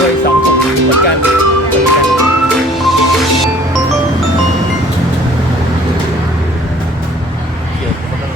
ด้วยสองถุงเหมือนกันเหมือนกันเดี๋ยวคนละ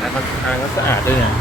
อ่างก็อ่างก็สะอาดด้วยนะ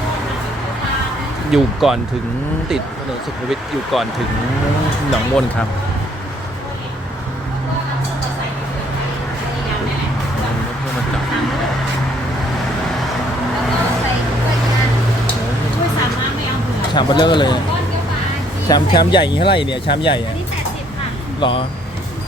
อยู่ก่อนถึงติดถนนสุขุมวิทอยู่ก่อนถึงหนองมนครับ เพื่อมาจับ ช่วยสามน้ำไม่เอาเผื่อชามเบลเลอร์เลยชามชามใหญ่อย่างนี้เท่าไหร่เนี่ยชามใหญ่อัอะนนี้แปดสิบค่ะ หรอ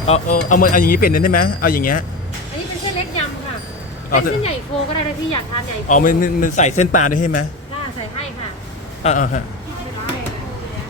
เอาเออเอามันเอาอย่างนี้เป็นได้ไหมเอาอย่างเงี้ย อันนี้เป็นเส้นเล็กยำค่ะเอาเป็นเถอะ เส้นใหญ่โฟก็ได้นะพี่อยากทานใหญ่โฟอ๋อมันมันมันใส่เส้นปลาด้วยใช่ไหมได้ใส่ให้ค่ะ อ่าอ่าฮะ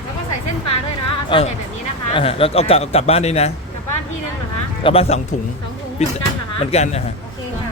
แล้วก็ใส่เส้นปลาด้วยเนาะเอาเอเส้นอ ใหญ่แบบนี้นะคะอ่าฮะแล้วเอากลับเอากลับบ้านด้วยนะกลับบ้านที่นึงเหรอคะกลับบ้านสองถุงสองถุงเหมือนกันเหรอคะเหมือนกันอะฮะโอเคค่ะ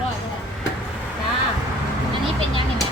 จ้าอันนี้เป็นยังไงเนี่ย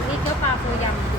อันนี่เกี๊ยวปลาโฟยำ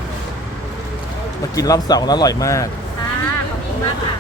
มากินรอบสองแล้วอร่อยมาก ค่ะขอบคุณมากค่ะ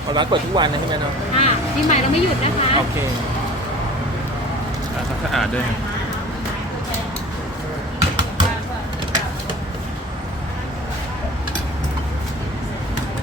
เอาร้านเปิดทุกวันนะใช่ไหมเนาะค่ะปีใหม่เราไม่หยุดนะคะโอเคอ่าเขาสะอาดด้วย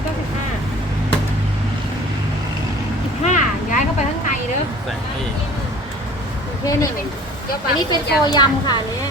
ก็สิบห้าสิบห้าย้ายเข้าไปข้างในเด้อแต่ไอ้โอเคหนึ่งเกี๊ยวปลา อันนี้เป็นโฟยำค่ะเนี่ย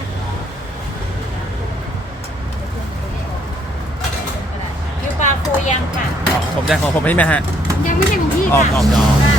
เกี๊ยวปลาโฟยำค่ะ อ๋อผมได้ของผมใช่ไหมฮะ ยังไม่ใช่ของพี่ออกค่ะออกออกค่ะ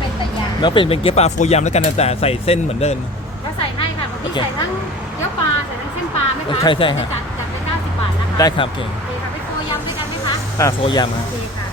เป็นตะยางแล้วเป็นเป็นเกี๊ยวปลาโฟยำแล้วกันนะแต่ใส่เส้นเหมือนเดิมก็ใส่ให้ค่ะของพี่โอเคใส่ทั้งเกี๊ยวปลาใส่ทั้งเส้นปลาไหมคะใช่ใช่ครับจัดจัดไปเก้าสิบบาทนะคะได้ครับโอเคโอเคค่ะเป็นโฟยำด้วยกันไหมคะปลาโฟยำครับโอเคค่ะ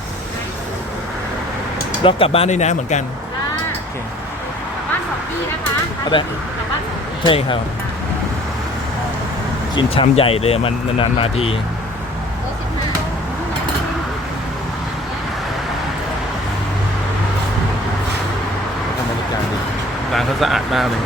เรากลับบ้านด้วยนะเหมือนกัน ได้ โอเค กลับบ้านสองที่ นะคะเอาได้กลับบ้านสองที่ใช่ครับ กินชามใหญ่เลยมันนานๆมาทีโต๊ะสิบห้าทำบรรยากาศดีร้านเขาสะอาดมากเลย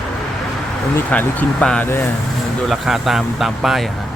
แล้วมีขายลูกชิ้นปลาด้วยดูราคาตามตามป้ายอะฮะ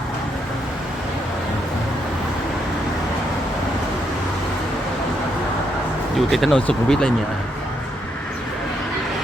อยู่ติดถนนสุขุมวิทเลยเนี่ย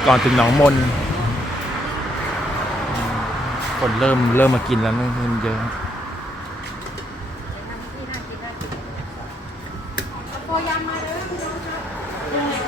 ก่อนถึงหนองมน คนเริ่มเริ่มมากินแล้วนะเริ่มเยอะโฟยำมาเลยพี่น้องครับ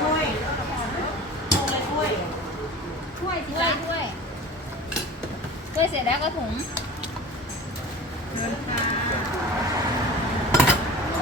ถ้วยถ้วยถ้วยถ้วยถ้วยคะถ้วยถ้วยเสร็จแล้วก็ถุง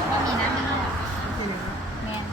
ก็มีน้ำให้ด้วยแมน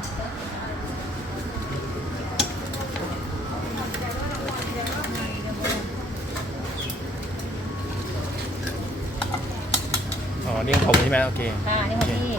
อ๋อ นี่ของผมใช่ไหมโอเค ค่ะนี่ของพี่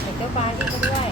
ใส่เกี๊ยวปลาที่ก็ด้วย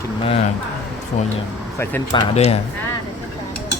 กินมากโฟยำใส่เส้นปลาด้วยอะอ่าเดี๋ยวเส้นปลาด้วย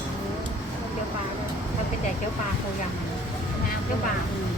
เกี๊ยวปลาด้วยมันเป็นแต่เกี๊ยวปลาโฟยำน้ำเกี๊ยวปลาอืม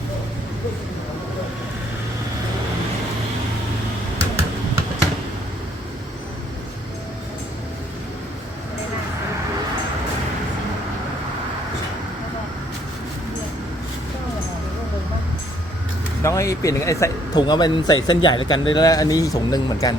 น้องไอ้เปลี่ยนไอ้ใส่ถุงเอาเป็นใส่เส้นใหญ่แล้วกันแล้วอันนี้ถุงหนึ่งเหมือนกัน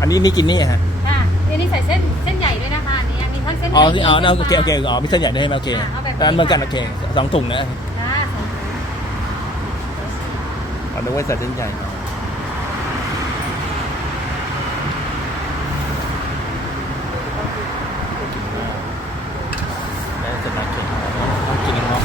อันนี้นี่กินนี่ฮะค่ะอันนี้ใส่เส้นเส้นใหญ่ด้วยนะคะอันนี้มีทั้งเส้นอ๋อใหญ่อ๋อส้นโอเคโอเคปลาอ๋อมีเส้นใหญ่ด้วยใช่ไหมโอเคอ่าเอาแบบนี้ร้านเหมือนกันโอเคสองถุงนะจ้าสองถุงอ๋อนึกว่าใส่เส้นใหญ่ได้เสร็จแล้วเก่งต้องกินเนาะ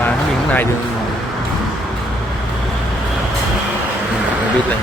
ร้ามีข้างในดูวิทย์เลย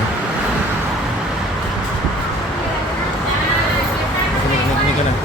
นี่นี่นี่ก็เลย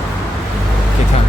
โอเคครับ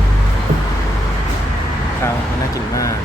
ข้าวมันน่ากินมาก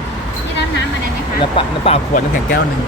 พี่รับน้ำมาได้ไหมคะน้ำเปล่าน้ำปลาขวดน้ำแข็งแก้วหนึ่ง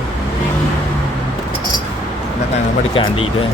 พนักงานบริการดีด้วย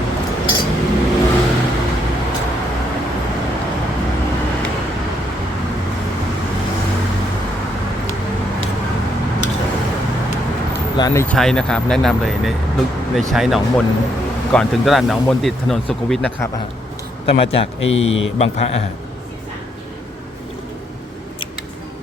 ร้านในใช้นะครับ แนะนำเลยในในใช้หนองมนก่อนถึงตลาดหนองมนติดถนนสุขวิทนะครับอะจะมาจากไอ้บางพระอะ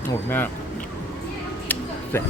โหดมาแสบ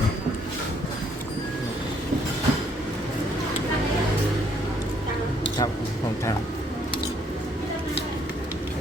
ครับของทาง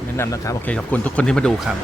แนะนำนะครับ โอเคขอบคุณทุกคนที่มาดูครับ